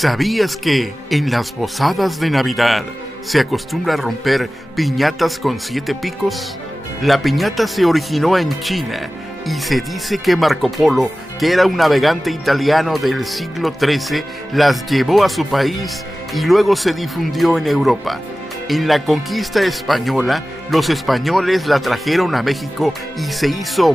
¿Sabías que en las posadas de Navidad se acostumbra a romper piñatas con siete picos? La piñata se originó en China y se dice que Marco Polo, que era un navegante italiano del siglo XIII, las llevó a su país y luego se difundió en Europa. En la conquista española, los españoles la trajeron a México y se hizo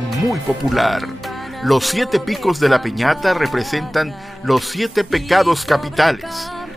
muy popular. Los siete picos de la piñata representan los siete pecados capitales.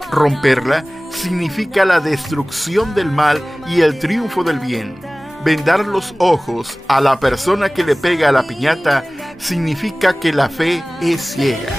Romperla significa la destrucción del mal y el triunfo del bien. Vendar los ojos a la persona que le pega a la piñata significa que la fe es ciega.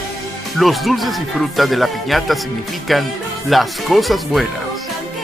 Los dulces y frutas de la piñata significan las cosas buenas.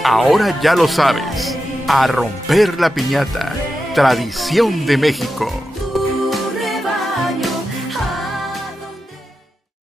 Ahora ya lo sabes. A romper la piñata. Tradición de México.